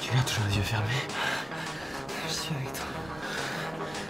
Tu gardes toujours les yeux fermés. Je suis avec toi.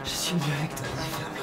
Je suis mieux avec toi, les yeux fermés.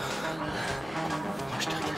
Moi, je te regarde.